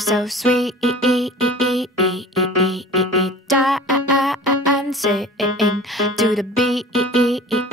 So sweet dancing to the beat.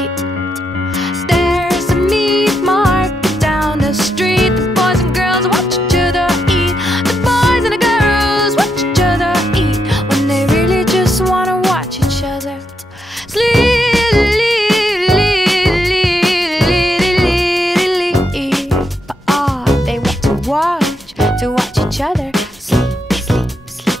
together. Sleep, sleep, sleep.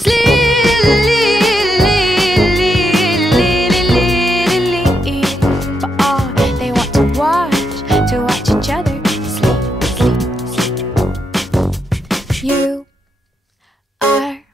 Sleep, But all they want to watch, to watch each other. Sleep, sleep, sleep. You are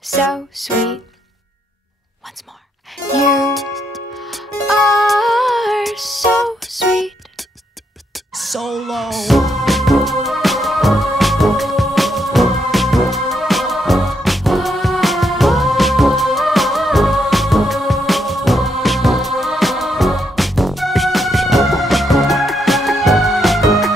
so sweet. solo.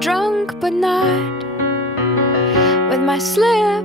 drunk but not. With my slip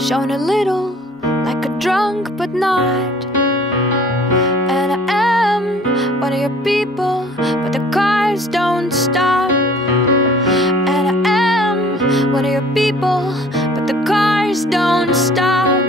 shown a little, like a drunk but not. And I am one of your people, but the cars don't stop. And I am one of your people, but the cars don't stop.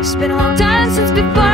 It's been a long time since before.